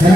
हो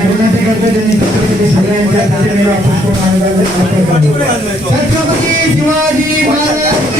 छत्रपती शिवाजी महाराज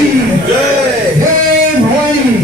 जय भवानी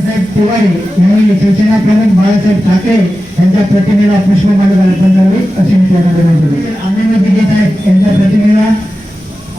बाळासाहेब तिवारी यांनी शिवसेना प्रमुख बाळासाहेब ठाकरे यांच्या प्रतिमेला पुष्पमाला अर्पण करावी अशी मी त्यांना विनंती आनंद दिगे साहेब यांच्या प्रतिमेला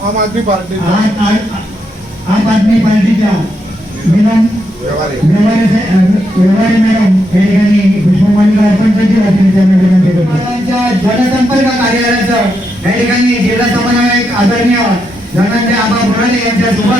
आम आदमी पार्टी आम आदमी पार्टीच्या विनोद व्यवहारे मॅडम या ठिकाणी जनसंपर्क कार्यालयाचं या ठिकाणी जिल्हा समन्वयक आदरणीय धनंजय आबा बोराडे यांच्या शुभ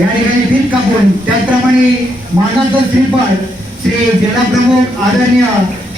या ठिकाणी फीत कापून त्याचप्रमाणे मानाचं श्रीफळ श्री जिल्हा प्रमुख आदरणीय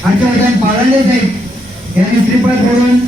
हर्षवर्धन पाळंडे साहेब यांनी श्रीफळ फोडून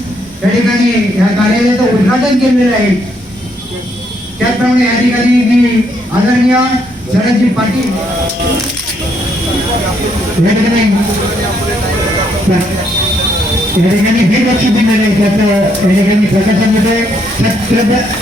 या ठिकाणी या कार्यालयाचं उद्घाटन केलेलं आहे. त्याचप्रमाणे या ठिकाणी मी आदरणीय शरदजी पाटील. या ठिकाणी या ठिकाणी हे लक्ष दिलेलं आहे. त्याचं या ठिकाणी प्रकाशामध्ये छत्रप-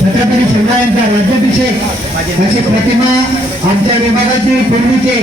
छत्रपती शिवरायांचा राज्याभिषेक अशी प्रतिमा आमच्या विभागाचे पूर्वीचे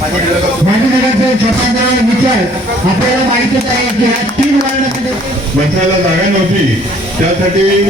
गांधीनगरचे स्वतंत्र विचार आपल्याला माहितीच आहे की ह्या तीन वर्णामध्ये बसायला जागा नव्हती. त्यासाठी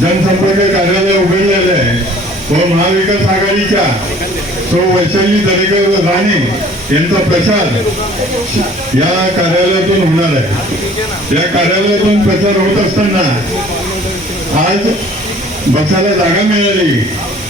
जनसंपर्क कार्यालय उघडलेलं आहे. व महाविकास आघाडीच्या सौ वैशाली दरेकर राणे यांचा प्रचार या कार्यालयातून होणार आहे. या कार्यालयातून प्रचार होत असताना आज बसायला जागा मिळाली.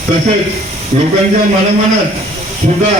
तसेच लोकांच्या मनामनात सुद्धा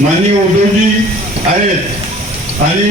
माननीय उद्धवजी आहेत. आणि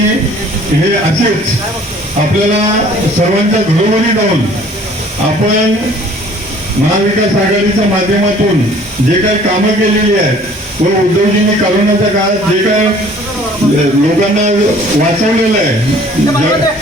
हे असेच आपल्याला सर्वांच्या घरोघरी जाऊन आपण महाविकास आघाडीच्या माध्यमातून जे काही कामं केलेली आहेत व उद्धवजींनी करोनाच्या काळात जे काय लोकांना वाचवलेलं आहे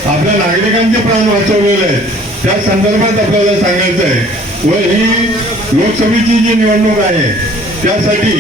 आपल्या नागरिकांचे प्राण वाचवलेले आहेत त्या संदर्भात आपल्याला सांगायचं आहे. व ही लोकसभेची जी निवडणूक आहे त्यासाठी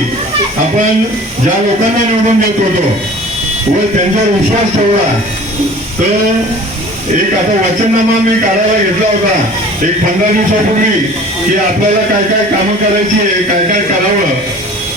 आपण ज्या लोकांना निवडून देत होतो व त्यांच्यावर विश्वास ठेवला तर एक आता वचननामा मी काढायला घेतला होता. एक पंधरा दिवसापूर्वी की आपल्याला काय काय कामं करायची आहे काय काय करावं.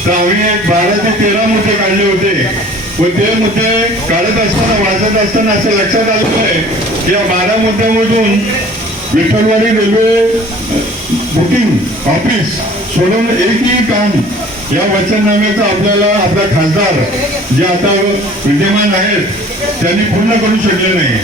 तर आम्ही एक बारा ते तेरा मुद्दे काढले होते. व ते मुद्दे काढत असताना वाचत असताना असं लक्षात आलेलं आहे की या बारा मुद्द्यामधून विठ्ठलवाडी रेल्वे बुकिंग ऑफिस सोडून एकही काम या वचननाम्याचं आपल्याला आपला खासदार जे आता विद्यमान आहेत त्यांनी पूर्ण करू शकले नाही.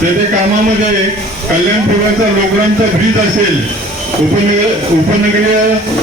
तेथे ते कामामध्ये कल्याणपुराचा लोकलांचा ब्रिज असेल उपनगर उपनगरीय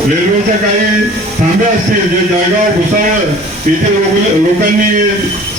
रेल्वेच्या काही थांबे असतील जे जळगाव भुसावळ इथे लोकांनी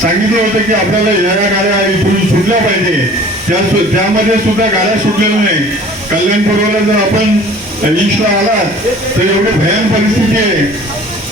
सांगितलं होतं की आपल्याला या या गाड्या इथून सुटल्या पाहिजे. त्या त्यामध्ये सुद्धा गाड्या सुटलेल्या नाही. कल्याणपूर्वला जर आपण ईस्टला आलात तर एवढी भयान परिस्थिती आहे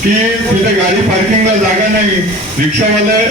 की तिथे गाडी पार्किंगला जागा नाही. रिक्षावाले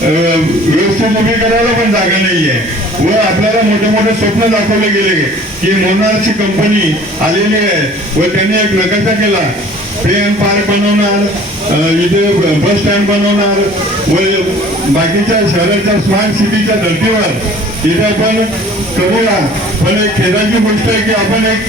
व्यवस्थित उभी करायला पण जागा नाहीये. व आपल्याला मोठे मोठे स्वप्न दाखवले गेले की मोनारची कंपनी आलेली आहे. व त्यांनी एक नकाशा केला. प्रेम पार्क बनवणार इथे बस स्टँड बनवणार. व बाकीच्या शहराच्या स्मार्ट सिटीच्या धर्तीवर तिथे आपण करूया. पण एक खेदाची गोष्ट आहे की आपण एक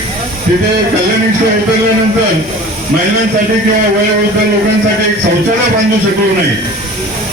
तिथे कल्याण एक्सप्रेस उतरल्यानंतर महिलांसाठी किंवा वयोवृद्ध लोकांसाठी एक शौचालय बांधू शकलो नाही.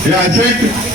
हे असे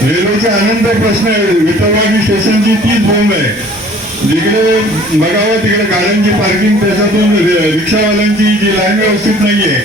रेल्वेचे अनंत प्रश्न आहे विठ्ठलवाडी स्टेशनची तीच बोंब आहे. जिकडे बघावं तिकडे गाड्यांची पार्किंग त्याच्यातून रिक्षावाल्यांची जी लाईन व्यवस्थित नाहीये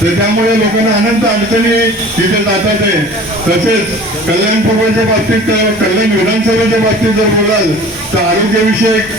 तर त्यामुळे लोकांना अनंत अडचणी तिथे जातात आहे. तसेच कल्याण पूर्वाच्या बाबतीत कल्याण विधानसभेच्या बाबतीत जर बोलाल तर आरोग्यविषयक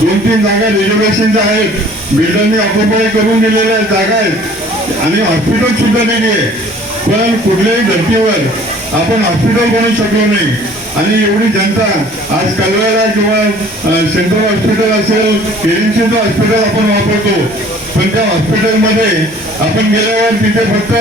दोन तीन जागा रिझर्वेशनच्या आहेत. बिल्डरनी ऑक्युपाय करून दिलेल्या जागा आहेत. आणि हॉस्पिटल सुद्धा दिली आहे. पण कुठल्याही धर्तीवर आपण हॉस्पिटल बनवू शकलो नाही. आणि एवढी जनता आज कलव्याला किंवा सेंट्रल हॉस्पिटल असेल केरिंगचं हॉस्पिटल आपण वापरतो. पण त्या हॉस्पिटलमध्ये आपण गेल्यावर तिथे फक्त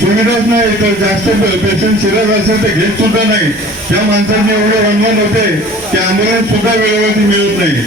सुविधाच नाही तर जास्त पेशंट सिरियस असेल तर घेत सुद्धा नाही. त्या माणसांनी एवढे वनवन होते की ॲम्ब्युलन्स सुद्धा वेळेवरती मिळत नाही.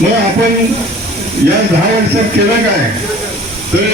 मग आपण या दहा वर्षात केलं काय? तर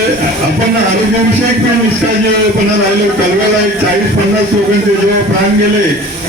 आपण आरोग्याविषयक पण निष्काळजीपणा राहिलो. कलव्याला एक चाळीस पन्नास लोकांचे जेव्हा प्राण गेले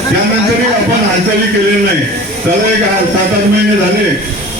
त्यानंतरही आपण हालचाली केलेली नाही. त्याला एक सात आठ महिने झाले.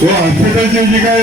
व हॉस्पिटलची जी काय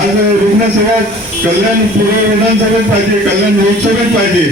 आज रुग्णसेवा कल्याण पूर्व विधानसभेत पाहिजे कल्याण लोकसभेत पाहिजे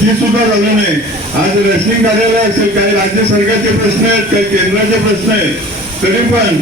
ती सुद्धा झालं नाही. आज रेशनिंग कार्यालय असेल काही राज्य सरकारचे प्रश्न आहेत काही केंद्राचे प्रश्न आहेत तरी पण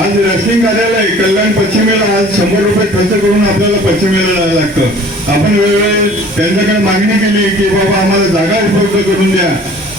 आज रेशनिंग कार्यालय कल्याण पश्चिमेला आज शंभर रुपये खर्च करून आपल्याला पश्चिमेला जायला लागतं. आपण वेळोवेळी त्यांच्याकडे मागणी केली की बाबा आम्हाला जागा उपलब्ध करून द्या.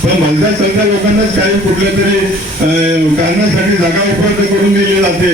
पण भलत्या सध्या लोकांनाच काही कुठल्या तरी कारणासाठी जागा उपलब्ध करून दिली जाते.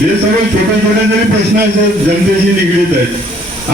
हे सर्व छोटे छोटे जरी प्रश्न असतात जनतेशी निगडीत आहेत.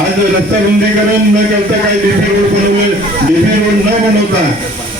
आज रस्ता रुंदीकरण न करता काही डीपी रोड बनवले डीपी रोड न बनवता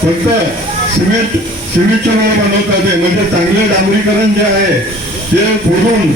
फक्त सिमेंट सिमेंटचे रोड बनवतात. ते म्हणजे चांगले डांबरीकरण जे आहे ते फोडून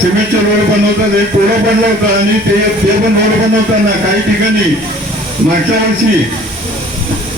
सिमेंटचे रोड बनवतात एक कोडं पडला होता आणि ते ते पण रोड बनवताना काही ठिकाणी मागच्या वर्षी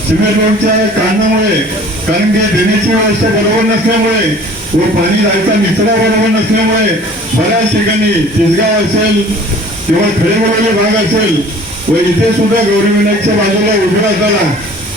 सिमेंट रोडच्या कारणामुळे कारण की देण्याची व्यवस्था बरोबर नसल्यामुळे व पाणी जायचा निचरा बरोबर नसल्यामुळे बऱ्याच ठिकाणी तिसगाव असेल किंवा खडेबोळले भाग असेल व इथे सुद्धा गौरीविनायकच्या बाजूला उजव्या झाला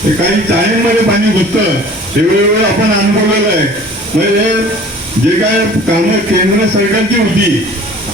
काही चाळींमध्ये पाणी घुसतं हे वेळोवेळी आपण अनुभवलेलं आहे. म्हणजे जे काय कामं केंद्र सरकारची होती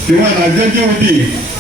किंवा राज्याची होती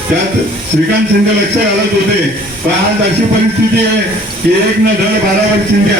त्यात श्रीकांत शिंदे लक्ष घालत होते. पण आज अशी परिस्थिती आहे की एक न धड बारावर शिंद्या.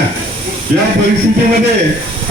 या परिस्थितीमध्ये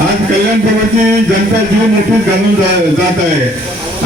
आज कल्याणपूरची जनता जीव मोठीच घालून जात आहे.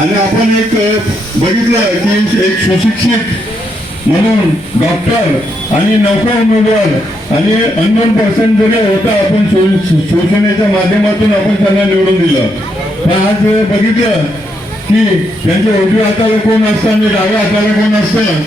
आणि आपण एक बघितलं की एक सुशिक्षित म्हणून डॉक्टर आणि नौका उमेदवार आणि अननोन पर्सन जरी होता आपण शो- शोषणेच्या माध्यमातून आपण त्यांना निवडून दिलं. पण आज बघितलं की त्यांच्या उजव्या हाताला कोण असतं आणि डाव्या हाताला कोण असतं?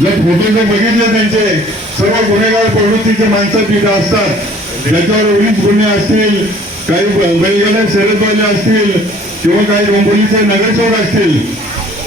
जर फोटो जर बघितले त्यांचे सर्व गुन्हेगार प्रवृत्तीचे माणसं तिथे असतात. ज्याच्यावर उरीच गुन्हे असतील काही ब- बैलगाड्या शर्यतवाले असतील किंवा काही डोंबोलीचे नगरसेवक असतील.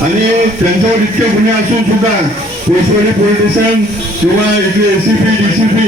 आणि त्यांच्यावर इतके गुन्हे असून सुद्धा पोस्टवाडी पोलीस स्टेशन किंवा इथले एसीपी डीसीपी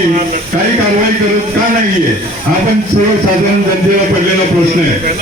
काही कारवाई करत का नाहीये? हा पण सर्वसाधारण जनतेला पडलेला प्रश्न आहे.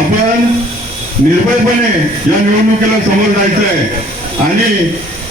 आपण निर्भयपणे या निवडणुकीला समोर जायचं आहे आणि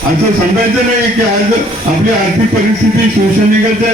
असं समजायचं नाही की आज आपली आर्थिक परिस्थिती शिवसैनिकाच्या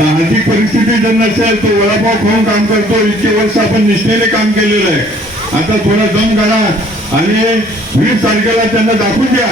आर्थिक परिस्थिती जर नसेल तो वडापाव खाऊन काम करतो. इतके वर्ष आपण निष्ठेने काम केलेलं आहे. आता थोडा दम काढा आणि वीस तारखेला त्यांना दाखवून द्या.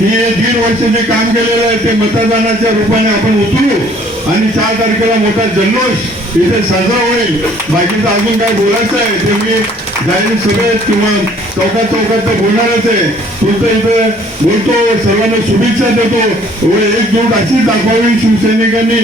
हे दीड वर्ष जे काम केलेलं आहे ते मतदानाच्या रूपाने आपण उतरू आणि चार तारखेला मोठा जल्लोष इथे साजरा होईल. बाकीचं अजून काय बोलायचं आहे ते मी जाहीर सभेत किंवा चौकात चौकात तर बोलणारच आहे. तुमचं इथं बोलतो सर्वांना शुभेच्छा देतो. व एकजूट अशीच दाखवावी शिवसैनिकांनी.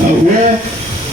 व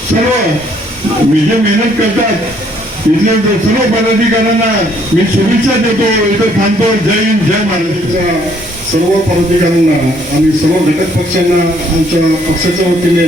सर्व मी जे मेहनत करतात इथल्या सर्व पदाधिकाऱ्यांना मी शुभेच्छा देतो. इथं थांबतो. जय हिंद जय महाराष्ट्र. सर्व पदाधिकाऱ्यांना आणि सर्व घटक पक्षांना आमच्या पक्षाच्या वतीने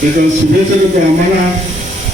त्याच्या शुभेच्छा देतो. आम्हाला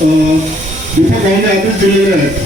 अं, दीपक भाऊने आदेश दिलेले आहेत.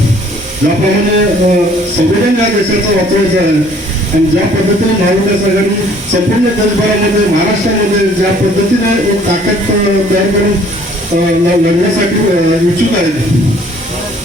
ज्याप्रमाणे संविधान या देशाचं वाचवायचं आहे आणि ज्या पद्धतीने महाविकास आघाडी संपूर्ण देशभरामध्ये महाराष्ट्रामध्ये ज्या पद्धतीने एक ताकद तयार करून लढण्यासाठी इच्छुक आहेत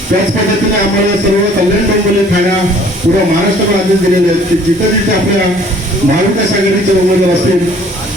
त्याच पद्धतीने आम्हाला सर्व कल्याण डोंबोली ठाण्या पुढे महाराष्ट्राला आदेश दिलेले आहेत की जिथे जिथे आपल्या महाविकास आघाडीचे उमेदवार असतील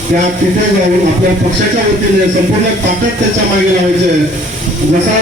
त्या तिथे जाऊन आपल्या पक्षाच्या वतीने संपूर्ण ताकद त्याच्यामागे लावायचे आहे. जसा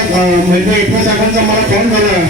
महिला एकनाथ साहेबांचा मला फोन झाला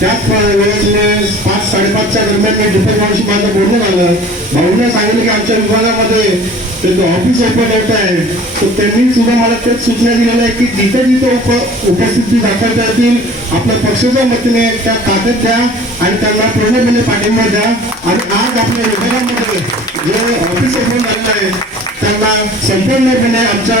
त्याच वेळेस मी पाच साडेपाचच्या दरम्यान मी डिफेन्स माझं बोलणं झालं. भाऊने सांगितलं की आमच्या विभागामध्ये ते ऑफिस ओपन होत आहे. तर त्यांनी सुद्धा मला त्यात सूचना दिलेल्या आहे की जिथे जिथे उप उपस्थिती दाखवता येतील आपल्या पक्षाच्या वतीने त्या ताकद द्या आणि त्यांना पूर्णपणे पाठिंबा द्या. आणि आज आपल्या विभागामध्ये जे ऑफिस ओपन झालेलं आहे त्यांना संपूर्णपणे आमच्या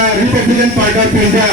रिपब्लिकन पार्टी ऑफ इंडिया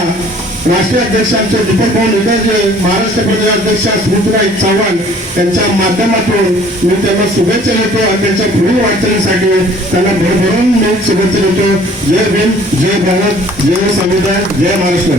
राष्ट्रीय अध्यक्ष आमचे दीपक भाऊ निगाजे महाराष्ट्र प्रदेश अध्यक्ष स्मृतीराज चव्हाण यांच्या माध्यमातून मी त्यांना शुभेच्छा देतो आणि त्यांच्या पुढील वाटचालीसाठी त्यांना भरभरून मी शुभेच्छा देतो. जय भीम जय भारत जय संविधान जय महाराष्ट्र.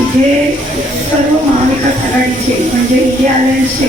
इथे सर्व महाविकास आघाडीचे म्हणजे इंडिया अलायन्सचे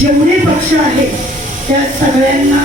जेवढे पक्ष आहेत त्या सगळ्यांना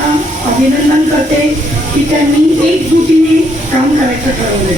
अभिनंदन करते की त्यांनी एकजुटीने काम करायचं ठरवलंय.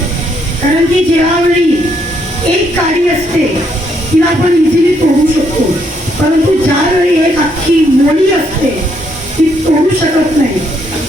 कारण की ज्यावेळी एक काडी असते तिला आपण इझिली तोडू शकतो. परंतु ज्यावेळी एक अख्खी मोळी असते ती तोडू शकत नाही.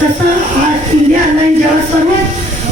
तसं आज इंडिया अलायन्स जेव्हा सर्व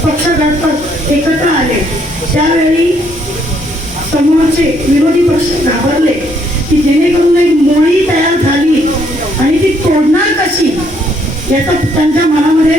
पक्ष घटक एकत्र आले त्यावेळी समोरचे विरोधी पक्ष घाबरले. की जेणेकरून एक मोळी तयार झाली आणि ती तोडणार कशी याचा त्यांच्या मनामध्ये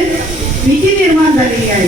भीती निर्माण झालेली आहे.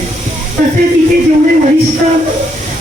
तसेच इथे जेवढे वरिष्ठ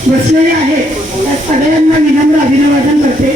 बसलेले आहेत त्या सगळ्यांना विनम्र अभिनंदन करते.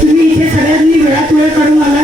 तुम्ही इथे सगळ्यांनी वेळात वेळ करून आला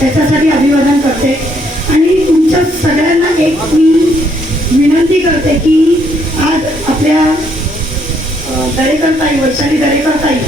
त्याच्यासाठी अभिवादन करते. आणि तुमच्या सगळ्यांना एक मी विनंती करते की आज आपल्या दरेकर ताई वैशाली दरेकर ताई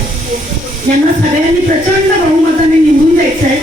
यांना सगळ्यांनी प्रचंड बहुमताने निवडून द्यायचं आहे.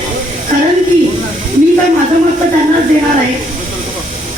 कारण की मी तर माझं मत त्यांनाच देणार आहे.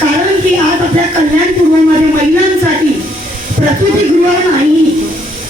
कारण की आज आपल्या कल्याणपूर्वमध्ये महिलांसाठी प्रसूतीगृह नाही.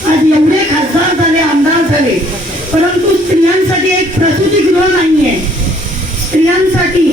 आज एवढे खासदार झाले आमदार झाले. परंतु स्त्रियांसाठी एक प्रसूतीगृह नाहीये. स्त्रियांसाठी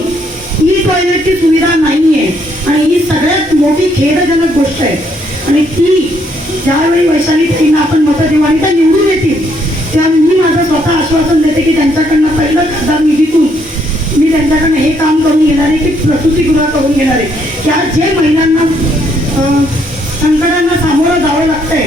ई टॉयलेटची सुविधा नाहीये. आणि ही सगळ्यात मोठी खेदजनक गोष्ट आहे. आणि ती ज्यावेळी वैशाली ताईंना आपण मतं देऊ आणि त्या निवडून येतील तेव्हा मी माझं स्वतः आश्वासन देते की त्यांच्याकडनं पहिलं खासदार निधीतून मी त्यांच्याकडनं हे काम करून घेणार आहे की प्रसूतीगृह करून घेणार आहे. त्या जे महिलांना संकटांना सामोरं जावं लागतंय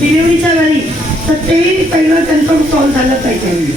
डिलिव्हरीच्या वेळी तर ते पहिलं त्यांचं सॉल्व्ह झालं पाहिजे.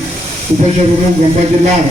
उपशहप्रमुख गंपाजी लाड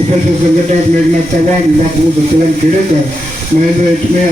उपशहर संघटक मेघनाथ चव्हाण विभाग प्रमुख सत्यवान खेडेकर महेंद्र एटमे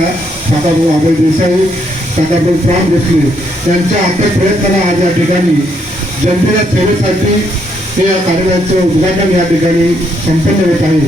सातापूर अभय देसाई सातापूर प्राण घेतले यांच्या अथक प्रयत्नाला आज या ठिकाणी जनतेच्या सेवेसाठी हे या कार्यालयाचं उद्घाटन या ठिकाणी संपन्न होत आहे.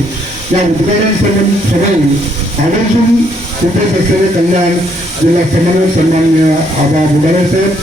या उद्घाटन सभेत आवर्जून उपस्थित असलेले कल्याण जिल्हा समन्वय सन्मान्य आबा बुडारे साहेब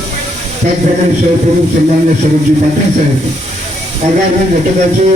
त्याचप्रमाणे शहरप्रमुख सन्मान्य शरदजी पाटील साहेब आगामी घटकाचे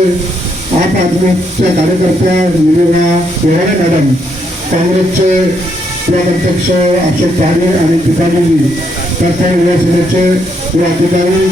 आप आदमीच्या कार्यकर्त्या निरुणा मॅडम काँग्रेसचे ब्लॉक अक्षर अशोक पारे आणि पिताजी प्रस्थान युवा अधिकारी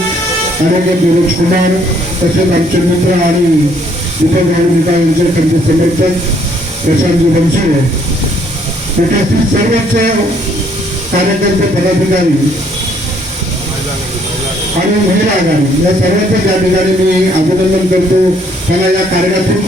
आरोग्य निरोज कुमार तसेच आमचे मित्र आणि दीपक नागरिका यांचे त्यांचे समर्थक प्रशांतजी बनसोडे. उपस्थित सर्वच कार्यकर्ते पदाधिकारी आणि महिला आघाडी. या सर्वांचं त्या ठिकाणी मी अभिनंदन करतो. मला या कार्यातून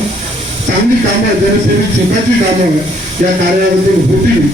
चांगली कामं जनसेवी सुखाची कामं या कार्यामधून होतील.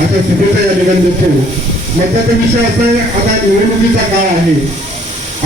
अशा शुभेच्छा या ठिकाणी देतो महत्त्वाचा विषय असा आहे आता निवडणुकीचा काळ आहे.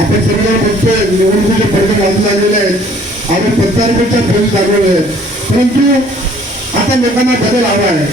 आपण सर्व बघतोय निवडणुकीचे पडदे बाजू लागलेले आहेत. आणि प्रचारपेक्षा फेरी लागलेले आहेत. परंतु आता लोकांना बदल हवा आहे.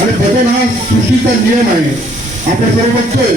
आणि बदल हा सृष्टीचा नियम आहे. आपण सर्व बघतोय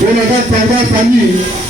दोन हजार चौदा साली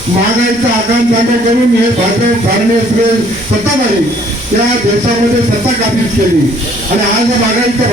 महागाईचा आगाम जागा करून हे भाजप भारणे सत्ताधारी त्या देशामध्ये सत्ता काबीज केली. आणि आज या महागाईचा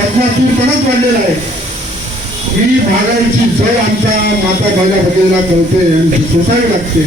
पणच वाढलेला आहे? ही महागाईची सोय आमच्या माता भाज्या भगिनीला कळते आणि सोसावी लागते.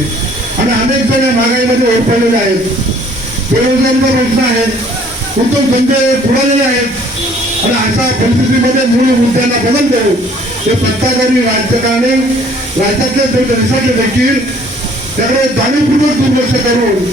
आणि अनेक जण या महागाईमध्ये ओळखलेले आहेत. बेरोजगारीचा प्रश्न आहे उद्योगधंदे बुडालेले आहेत. आणि अशा परिस्थितीमध्ये मूळ मुद्द्यांना बदल देऊ हे सत्ताधारी राजकारणी राज्यातल्या देशाचे देखील त्याकडे जाणीवपूर्वक दुर्लक्ष करून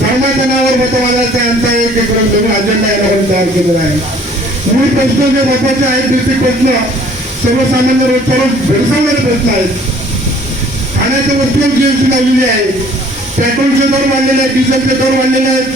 धर्माच्या नावावर मतं यांचा एक एक अजेंडा यावर तयार केलेला आहे. मूळ प्रश्न जे महत्त्वाचे आहेत बेसिक प्रश्न सर्वसामान्य रोजगार रोज भेडसावणारे प्रश्न आहेत. खाण्याच्या वस्तूवर जीएसटी लावलेली आहे. पेट्रोलचे दर वाढलेले आहेत डिझेलचे दर वाढलेले आहेत.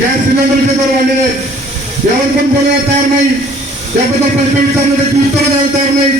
गॅस सिलेंडरचे दर वाढलेले आहेत. यावर पण बोलायला तयार नाही. याबद्दल प्रश्न विचारले त्याची उत्तरं द्यायला तयार नाही.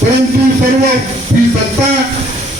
परंतु सर्व ही सत्ता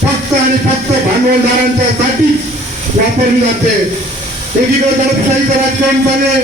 फक्त आणि फक्त भांडवलदारांच्या साठीच वापरली जाते. एकीकडे दडपशाहीचं राजकारण चालू आहे.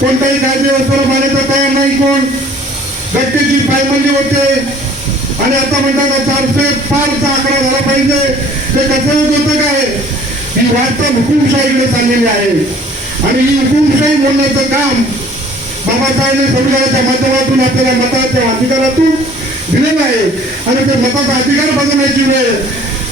कोणताही कायदे व्यवस्थेला मानायचं तयार नाही कोण. व्यक्तीची पायमल्ली म्हणजे होते. आणि आता म्हणतात चारशे पारचा आकडा झाला पाहिजे. ते कसं होत होतं काय? ही वार्ता हुकुमशाहीकडे चाललेली आहे. आणि ही हुकुमशाही बोलण्याचं काम बाबासाहेबांनी संविधानाच्या माध्यमातून आपल्याला मताच्या अधिकारातून दिलेलं आहे. आणि ते मताचा अधिकार बदलण्याची वेळ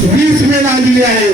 वीस मेला आलेली आहे.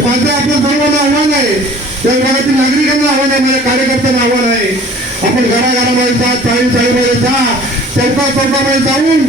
माझं आपलं सर्वांना आव्हान आहे. त्या विभागातील नागरिकांना आव्हान आहे. माझ्या कार्यकर्त्यांना आव्हान आहे. आपण घराघरामध्ये जा चाळी चाळीमध्ये जा चौका चौकामध्ये जाऊन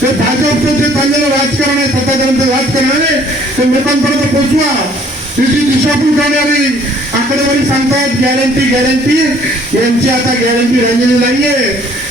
ते भाजपचं जे चाललेलं राजकारण आहे सत्ताधाऱ्यांचं राजकारण आहे ते लोकांपर्यंत पोचवा. तिची दिशाभूल करणारी आकडेवारी सांगतात गॅरंटी गॅरंटी यांची आता गॅरंटी राहिलेली नाहीये.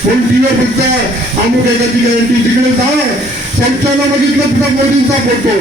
म्हणून टीव्ही फक्त अमुक एकाची गॅरंटी तिकडे जावं शौचालय बघितलं तुझा मोदींचा फोटो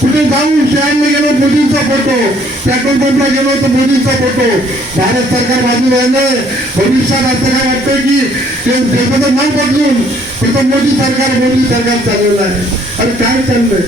कुठे जाऊन शहरला गेलो मोदींचा फोटो पेट्रोल पंपला गेलो तर मोदींचा फोटो भारत सरकार बाजूला राहिलंय. भविष्यात असं काय वाटतंय की ते देशाचं नाव बदलून त्याचं मोदी सरकार मोदी सरकार चाललेलं आहे. अरे काय चाललंय?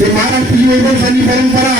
ते महाराष्ट्राची वैभवशाली परंपरा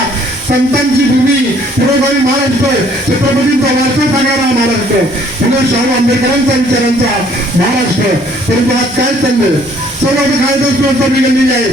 संतांची भूमी पुरोगामी महाराष्ट्र छत्रपतींचा वारसा सांगणारा महाराष्ट्र. पुणे शाहू आंबेडकरांचा विचारांचा महाराष्ट्र. परंतु आज काय चाललंय? सर्व कायदा सुव्यवस्था बिघडलेली आहे.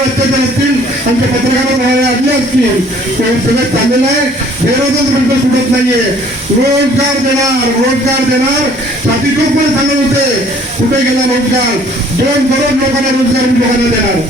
अत्याचार असतील आमच्या पत्रकारांना आणले असतील. सगळं चाललेलं आहे. बेरोजगार म्हणतो सुटत नाहीये. रोजगार देणार रोजगार देणार. छाती पण सांगत होते. कुठे गेला रोजगार? दोन करोड लोकांना रोजगार लोकांना देणार.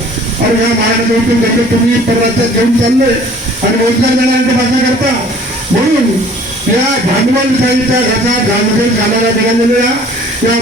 आणि या महाराष्ट्रात उठून तुम्ही परराज्यात घेऊन चालले आणि रोजगार देण्याची भाषा करता. म्हणून या भांडवलशाहीच्या घासात घालमेल घालायला निघालेल्या या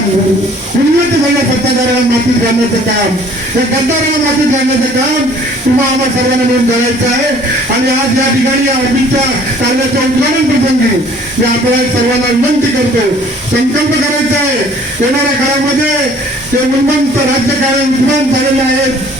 उन्नत झाल्या सत्ताधाऱ्याला मातीत घालण्याचं काम. या गद्दाराला मातीत घालण्याचं काम तुम्हा आम्हा सर्वांना मिळून करायचं आहे. आणि आज या ठिकाणी या ऑफिसच्या कार्याच्या उद्घाटन प्रसंगी मी आपल्याला सर्वांना विनंती करतो. संकल्प करायचा आहे. येणाऱ्या काळामध्ये ते उन्मंत राज्यकारण विद्वान झालेले आहेत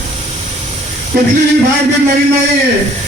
कुठलीही भाग नाही. नाहीये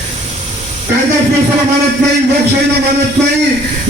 कायदा सुव्यवस्थेला मानत नाही लोकशाहीला मानत नाही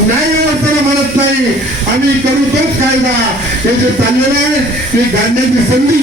न्याय व्यवस्थेला मानत नाही. आम्ही करू तोच कायदा. हे जे चाललेलं आहे ते गाडण्याची संधी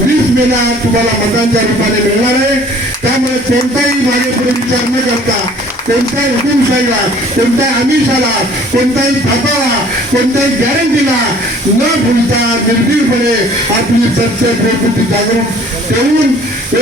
वीस मेला तुम्हाला मतांच्या रूपाने मिळणार आहे. त्यामुळे कोणताही मागे विचार न करता कोणत्याही हुकुमशाहीला कोणत्याही आमिषाला कोणत्याही थापाला कोणत्याही गॅरंटीला न भूलता निर्भीडपणे आपली सत्य प्रकृती जागरूक ठेवून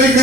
एक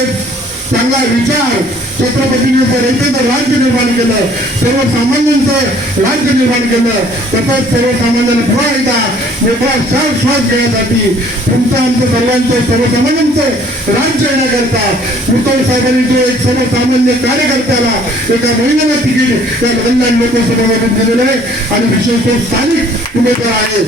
चांगला विचार छत्रपतींनी जर एकत्र राज्य निर्माण केलं. सर्वसामान्यांचं राज्य निर्माण केलं. तसंच सर्वसामान्यांना पुन्हा एकदा मोठा श्वास श्वास घेण्यासाठी तुमचं आमचं सर्वांचं सर्वसामान्यांचं राज्य येण्याकरता उद्धव साहेबांनी जो एक सर्वसामान्य कार्यकर्त्याला एका महिन्याला तिकीट त्या कल्याण लोकसभेमधून दिलेलं आहे. आणि विशेष स्थानिक उमेदवार आहे?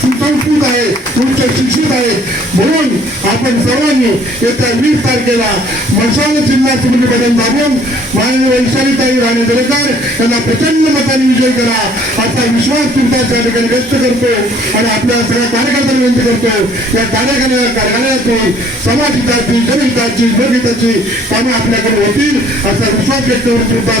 सुसंस्कृत आहे. उच्च शिक्षित आहे. म्हणून आपण सर्वांनी येत्या वीस तारखेला मशाल जिल्हा समिती बदल दाबून माननीय वैशालीताई राणे दरेकर यांना प्रचंड मताने विजय करा. असा विश्वास तुमचा त्या ठिकाणी व्यक्त करतो आणि आपल्या सगळ्या कार्यकर्त्यांना विनंती करतो. या कार्यक्रम कार्यालयातून समाजहिताची जनहिताची लोकहिताची कामं आपल्याकडे होतील असा विश्वास व्यक्त करून तुमचा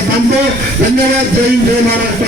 थांबतो. धन्यवाद. जय हिंद. जय महाराष्ट्र.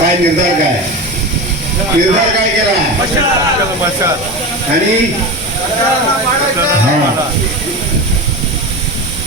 काय निर्धार काय? निर्धार काय केला? आणि?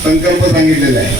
संकल्प सांगितलेला आहे.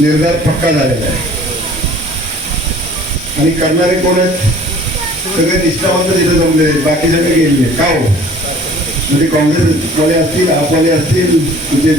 निर्धार पक्का झालेला आहे. आणि करणारे कोण आहेत? सगळे निष्ठावंत तिथे जमले. बाकी सगळे गेलेले. का हो? म्हणजे काँग्रेस वाले असतील आपवाले असतील म्हणजे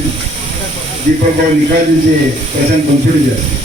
दीपक भाऊ निकाळजीचे प्रशांत बनसोडीचे असतील.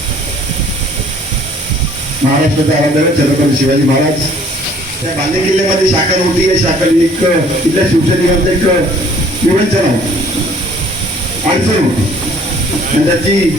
महाराष्ट्राचा आराध्य छत्रपती शिवाजी महाराज. त्या बांधे किल्ल्यामध्ये शाखा नव्हती या शाखा एक इथल्या शिवसैनिकांचं एक विवंचन आहे. अडचण होती. आणि त्याची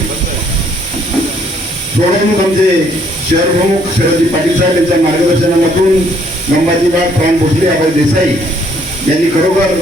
सोडवणूक आमचे शहरप्रमुख शरदजी पाटील साहेब यांच्या मार्गदर्शनामधून गंबाजीबाग प्राण भोसले अभय देसाई यांनी खरोखर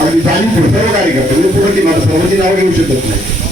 अगदी जाणीव सर्व कार्यकर्ते म्हणजे पुढे ती मला सर्वांची म्हणजे नावं घेऊ शकत नाही.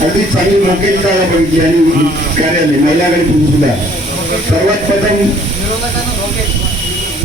अगदी चांगली मोकेची जागा पाहिजे आणि कार्यालय महिला आणि पुरुष सुद्धा. सर्वात प्रथम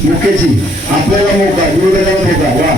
मुख्याची आपल्याला मोका विरोधकाला मोका वा.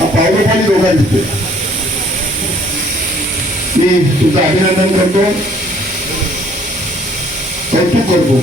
हा पावलं पाणी धोका दिसतो मी तुमचं अभिनंदन करतो. कौतुक करतो.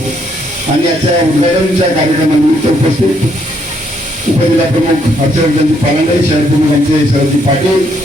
आणि याच्या उद्घाटनच्या कार्यक्रमानिमित्त उपस्थित उपजिल्हा प्रमुख हर्षवर्धनजी पालांडे शहर प्रमुख आमचे शरदजी पाटील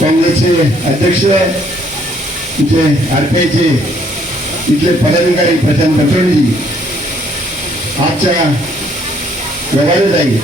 काँग्रेसचे अध्यक्ष इथे आरपीआयचे इथले पदाधिकारी प्रशांत कचोडजी आजच्या व्यवहार आहे.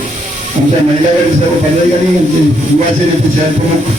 आमच्या महिलावरील सर्व पदाधिकारी आमचे युवा नेते शहर प्रमुख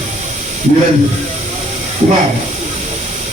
नीरज कुमार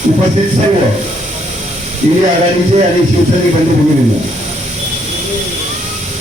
उपस्थित सर्व. इंडिया आघाडीचे आणि शिवसैनिक बंधू भगिनींना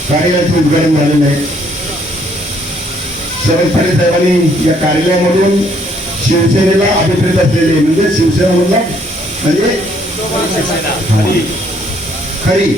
कार्यालयाचे उद्घाटन झालेलं आहे. शरद पवार साहेबांनी या कार्यालयामधून शिवसेनेला अभिप्रेत असलेले म्हणजे शिवसेना मधला म्हणजे खरी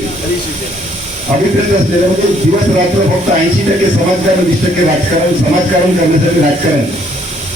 अभिप्रेत असलेलं म्हणजे दिवस रात्र फक्त ऐंशी टक्के समाजकारण वीस टक्के राजकारण समाजकारण करण्यासाठी राजकारण.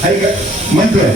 हा एक मंत्र.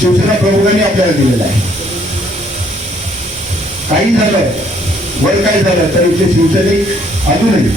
शिवसेना प्रमुखांनी आपल्याला दिलेला आहे. काही झालं वर काय झालं तर इथले शिवसैनिक अजूनही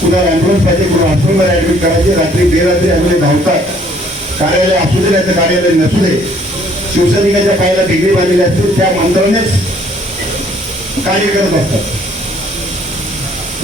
पुन्हा अँब्युलन्स पाहिजे कुणा हॉस्पिटलमध्ये ऍडमिट करायचे. रात्री बेरात्री अजूनही धावतात. कार्यालय असू दे त्याचं कार्यालय नसू दे. शिवसैनिकाच्या पायाला डिग्री बांधलेली असते त्या मंत्रानेच कार्य करत असतात.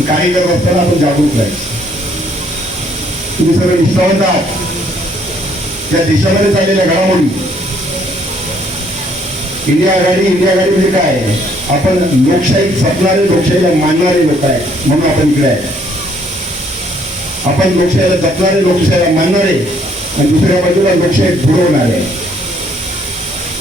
कार्य करत असताना आपण जागरूक राहायचं. तुम्ही सगळे निष्ठावंत आहात. या देशामध्ये चाललेल्या घडामोडी. इंडिया आघाडी इंडिया आघाडी म्हणजे काय? आपण लोकशाही जपणारे लोकशाहीला मानणारे लोक आहे म्हणून आपण इकडे आहे. आपण लोकशाहीला जपणारे लोकशाहीला मानणारे आणि दुसऱ्या बाजूला लोकशाही आहे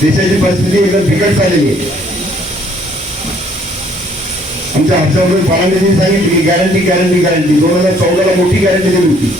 देशाची परिस्थिती एकदम बिकट झालेली आहे. आमच्या हर्षवर्धन फडणवीसांनी सांगितलं की गॅरंटी गॅरंटी गॅरंटी दोन हजार चौदाला मोठी गॅरंटी दिली होती.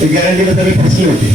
ते गॅरंटीला सगळे फसले होते.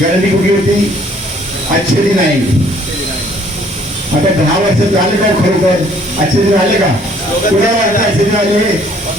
गॅरंटी कुठली होती? आजचे दिन आहे आता दहा वर्ष झाले का हो खरोखर? आजचे दिन आले का? कुणाला आजचे दिन आले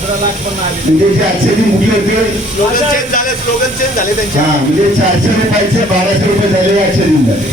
म्हणजे दिन मुखले होते स्लोगन चेंज झाले स्लोगन चेंज झाले त्यांचे. हा म्हणजे चारशे रुपयाचे बाराशे रुपये झाले दिन झाले.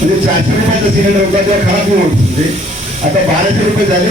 म्हणजे चारशे रुपयाचा सिलेंडर होता तेव्हा खराब होत होते आता बाराशे रुपये झाले.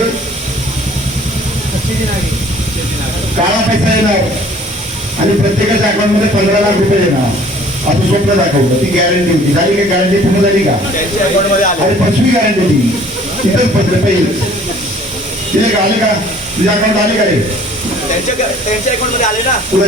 काळा पैसा येणार. आणि प्रत्येकाच्या अकाउंटमध्ये पंधरा लाख रुपये येणार. असं स्वप्न दाखवलं. ती गॅरंटी होती. झाली का गॅरंटी पूर्ण झाली का? त्यांच्या अकाउंटमध्ये आले. अरे पंचवी गॅरंटी दिली तिथंच पत्र दिले का आले का? तुझ्या अकाउंट आले का रे? त्यांच्या त्यांच्या अकाउंटमध्ये आले ना? तुला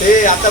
ते आता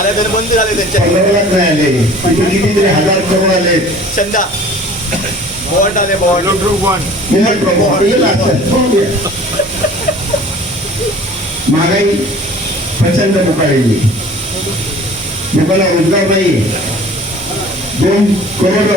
आल्या तरी बंद झाले त्यांच्या. पंधरा लाख नाही आले. तिथे कितीतरी हजार करोड आले. चंदा. बॉन्ड आले बॉन्ड. महागाई प्रचंड मुकाळलेली लोकांना रोजगार नाही. दोन करोड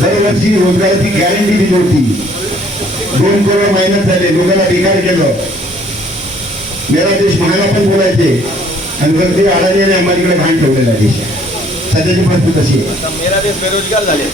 दरवर्षी रोजगाराची गॅरंटी दिली होती. दोन करोड महिन्यात झाले. लोकांना बेकार केलं. देश महागा पण बोलायचे आणि ते अडाणी आणि अंबानीकडे भान ठेवलेला आहे देशात. सध्याची परिस्थिती तशी आहे. मेरा देश बेरोजगार झाले.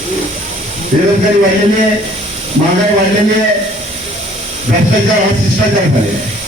बेरोजगारी वाढलेली आहे महागाई वाढलेली आहे भ्रष्टाचार हा शिष्टाचार झालेला आहे.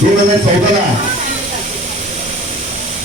दोन हजार चौदाला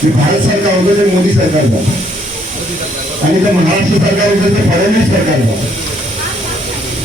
हे भारत सरकार होतं ते मोदी सरकार झालं. आणि जर महाराष्ट्र सरकार होतं ते फडणवीस सरकार झालं.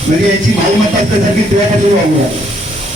म्हणजे याची मालमत्ता असल्यासारखी तेव्हापासून वागू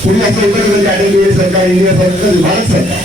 पुढे असं होतं की म्हणजे सरकार इंडिया सरकार भारत सरकार.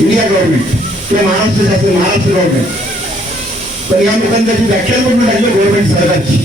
इंडिया गव्हर्नमेंट किंवा महाराष्ट्र शासन महाराष्ट्र गव्हर्नमेंट पण या लोकांनी त्याची व्याख्या करून लागली गव्हर्नमेंट सरकारची.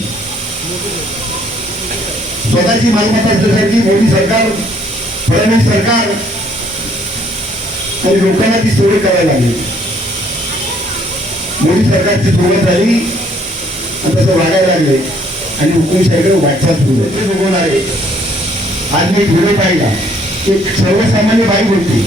स्वतःची मालमत्ता असल्यासारखी मोदी सरकार फडणवीस सरकार आणि लोकांना ती सोय करायला लागली. मोदी सरकारची सुरुवात झाली आणि तसं वागायला लागले. आणि हुकुमशाहीकडे वाटचाल सुरू झाली. ते बघवणारे आज मी एक व्हिडिओ पाहिला. एक सर्वसामान्य बाई होती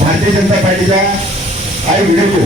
भारतीय जनता पार्टीचा आहे व्हिडिओ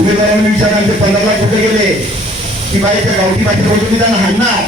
उमेदवारांनी विचारला आमचे पंधरा लाख कुठे गेले? की बाईच्या गावठी भाषेत बोलतो की त्यांना हाणणार.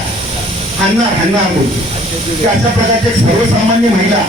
हाणणार हाणणार बोलतो. की अशा प्रकारची सर्वसामान्य महिला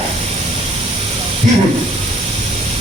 ती बोलतो.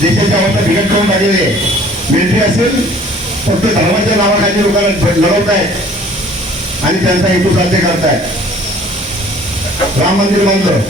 देशाची अवस्था बिघट करून लागलेली आहे. मिलिटरी असेल फक्त धर्माच्या नावाखाली लोकांना लढवत आहेत आणि त्यांचा हेतू साध्य करतायत राम मंदिर बांधलं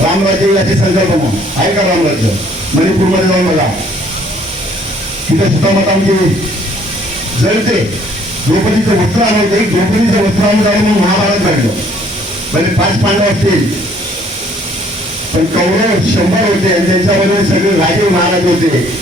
रामराज्य याची संकल्पना आहे का रामराज्य मणिपूरमध्ये जाऊन बघा. तिथे सुद्धा मत आमची जळते द्रौपदीचं वस्त्र आणलं होतं द्रौपदीचं वस्त्र आणून जाऊन म्हणून महाभारत घडलं. म्हणजे पाच पांडव असतील. पण कौरव शंभर होते आणि त्यांच्यामध्ये सगळे राजे महाराज होते.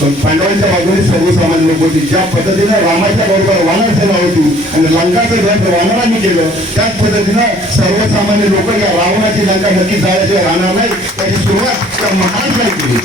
पण पांडवांच्या बाजूने सर्वसामान्य लोक होती ज्या पद्धतीनं रामाच्या बरोबर वानर सेवा होती आणि लंकाचं घट वानरांनी केलं त्याच पद्धतीनं सर्वसामान्य लोक या रावणाची लंका नक्की जायचे राहणार नाही. त्याची सुरुवात त्या महाराजांनी केली.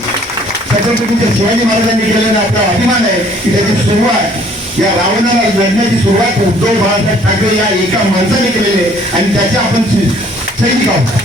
छत्रपतीच्या शिवाजी महाराजांनी केलेला आपला अभिमान आहे की त्याची सुरुवात या रावणाला लढण्याची सुरुवात उद्धव बाळासाहेब ठाकरे या एका माणसाने केलेली आहे आणि त्याचे आपण सैनिक आहोत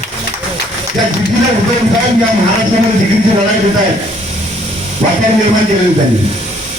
त्या जिद्दीला उद्धव साहेब या महाराष्ट्रामध्ये जिद्दीची लढाई देत आहेत वातावरण निर्माण केलेलं त्यांनी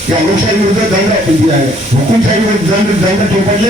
या लोकशाही विरुद्ध दंड म्हणजे आहे. हुकुमशाही विरुद्ध दंड दंड थोपडले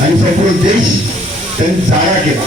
आणि संपूर्ण देश त्यांनी जाळा केला.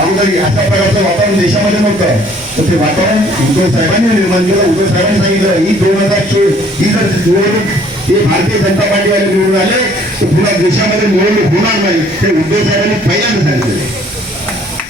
अगोदर अशा प्रकारचं वातावरण देशामध्ये नव्हतं. तर ते वातावरण उद्धव साहेबांनी निर्माण केलं. उद्धव साहेबांनी सांगितलं ही दोन हजार चोवीस ही जर निवडणूक हे भारतीय जनता पार्टी वाले निवडून आले तर पुन्हा देशामध्ये निवडणूक होणार नाही. ते उद्धव साहेबांनी पहिल्यांदा सांगितले.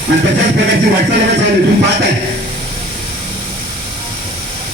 आणि तशाच प्रकारची वाटचाल सांगितली तुम्ही पाहताय.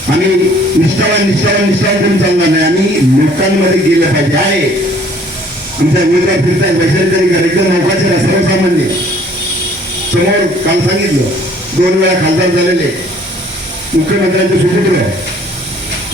आणि निष्ठावान निष्ठावान निष्ठावान चालणार नाही. आम्ही लोकांमध्ये गेलं पाहिजे. आहे. आमच्या उमेदवार फिरताय वैशाली तरी एकदम नौकाचे सर्वसामान्य. समोर काल सांगितलं दोन वेळा खासदार झालेले. मुख्यमंत्र्यांचे सुपुत्र.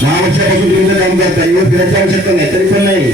दहा वर्षापासून तुमचं काम करता एवढं फिरायची आवश्यकता नाही तरी पण नाही.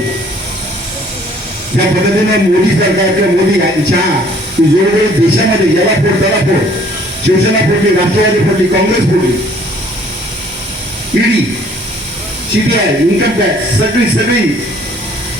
ज्या पद्धतीने मोदी सरकार किंवा मोदी यांच्या जोडवे देशामध्ये याला फोड त्याला फोड. शिवसेना फोडली राष्ट्रवादी फोडली काँग्रेस फोडली. ईडी सीबीआय इन्कम टॅक्स सगळी सगळी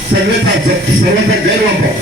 सगळ्याचा सगळ्याचा गैरवापर.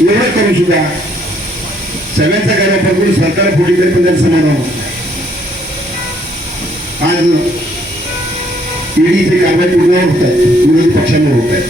एवढं करू सुद्धा सगळ्यांचा गैरवापर करून सरकार फोडली तरी पण त्यांचं समाधान आज ईडीची कारवाई पूर्णवर होत आहे. विरोधी पक्षांवर होत आहे.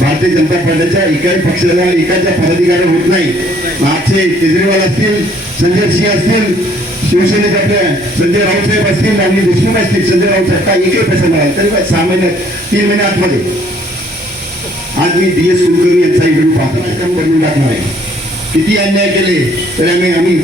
भारतीय जनता पार्टीच्या एकाही पक्षाला एकाच्या पदाधिकारी होत नाही. आजचे केजरीवाल असतील संजय सिंह असतील शिवसेनेचे आपल्या संजय राऊत साहेब असतील आणि देशमुख असतील संजय राऊत साहेब काय एकही पैसा मिळाला तरी काय सहा महिन्यात तीन महिने आतमध्ये. आज मी डी एस कुलकर्णी यांचा इंटरव्ह्यू पाहतो. बनवून टाकणार आहे. किती अन्याय केले तरी आम्ही आम्ही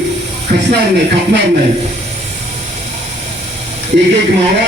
खसणार नाही खपणार नाही. एक एक मावा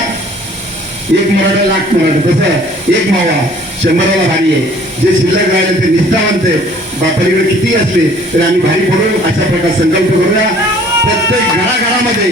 एक मराठा लाख मराठा. तसं एक मावा शंभराला भारी आहे. जे शिल्लक राहिले ते निष्ठावंत आहे. बापरीकडे किती असले तरी आम्ही भारी पडू अशा प्रकार संकल्प करूया. प्रत्येक घराघरामध्ये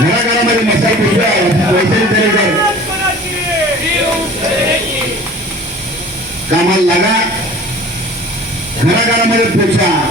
घराघरामध्ये मसाल पोचूया वैशाली कामाला लागा. घराघरामध्ये पोचा.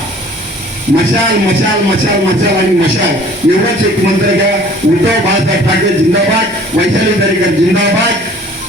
मशाल मशाल मशाल मशाल आणि मशाल. एवढंच एक मंत्र घ्या. उद्धव बाळासाहेब ठाकरे जिंदाबाद. वैशाली दरेकर जिंदाबाद.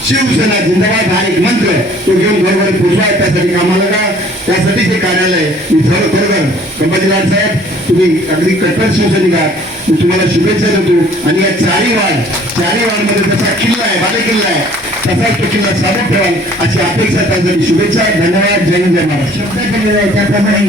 शिवसेना जिंदाबाद हा एक मंत्र. तो घेऊन घरोघरी पोचवा. त्यासाठी कामाला लागा. त्यासाठी हे कार्यालय मी खरं खरोखर संभाजीराज साहेब तुम्ही अगदी कट्टर शिवसैनिक आहात मी तुम्हाला शुभेच्छा देतो. आणि या चारी वाढ चारी वाढमध्ये जसा किल्ला आहे बाले किल्ला आहे तसाच तो किल्ला साधत ठेवाल अशी अपेक्षा त्यासाठी शुभेच्छा धन्यवाद जय हिंद जय महाराष्ट्र. शब्द केलेला आहे त्याप्रमाणे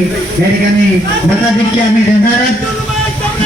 या ठिकाणी मताधिक्य आम्ही देणारच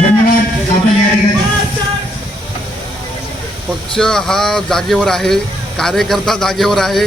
धन्यवाद. आपण या ठिकाणी पक्ष हा जागेवर आहे कार्यकर्ता जागेवर आहे.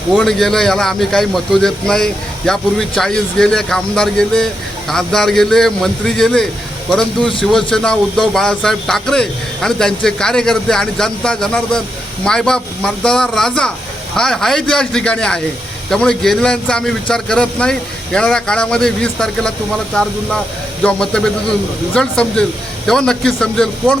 कोण गेलं याला आम्ही काही महत्त्व देत नाही. यापूर्वी चाळीस गेले आमदार गेले खासदार गेले मंत्री गेले. परंतु शिवसेना उद्धव बाळासाहेब ठाकरे आणि त्यांचे कार्यकर्ते आणि जनता जनार्दन मायबाप मतदार राजा हा हाच त्याच ठिकाणी आहे. त्यामुळे गेलेल्यांचा आम्ही विचार करत नाही. येणाऱ्या काळामध्ये वीस तारखेला तुम्हाला चार जूनला जेव्हा मतभेदातून रिझल्ट समजेल तेव्हा नक्कीच समजेल कोण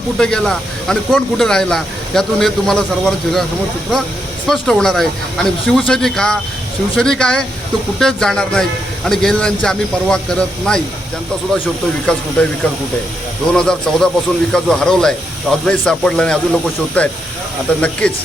कुठे गेला आणि कोण कुठे राहिला. यातून हे तुम्हाला सर्वांना जगासमोर चित्र स्पष्ट होणार आहे. आणि शिवसैनिक हा शिवसैनिक आहे तो कुठेच जाणार नाही. आणि गेलेल्यांची आम्ही पर्वा करत नाही. जनतासुद्धा शोधतो विकास कुठे आहे विकास कुठे आहे? दोन हजार चौदापासून विकास जो हरवला आहे तो अजूनही सापडला नाही अजून लोक शोधत आहेत आता नक्कीच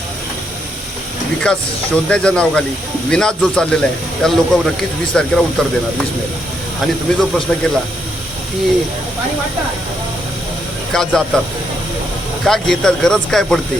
विकास शोधण्याच्या नावाखाली विनाश जो चाललेला आहे त्याला लोक नक्कीच वीस तारखेला उत्तर देणार वीस मेला आणि तुम्ही जो प्रश्न केला की का जातात का घेतात गरज काय पडते?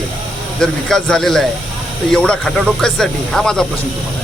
जर विकास झालेला आहे तर एवढा खटाडो कशासाठी? हा माझा प्रश्न तुम्हाला.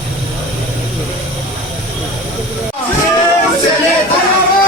आहे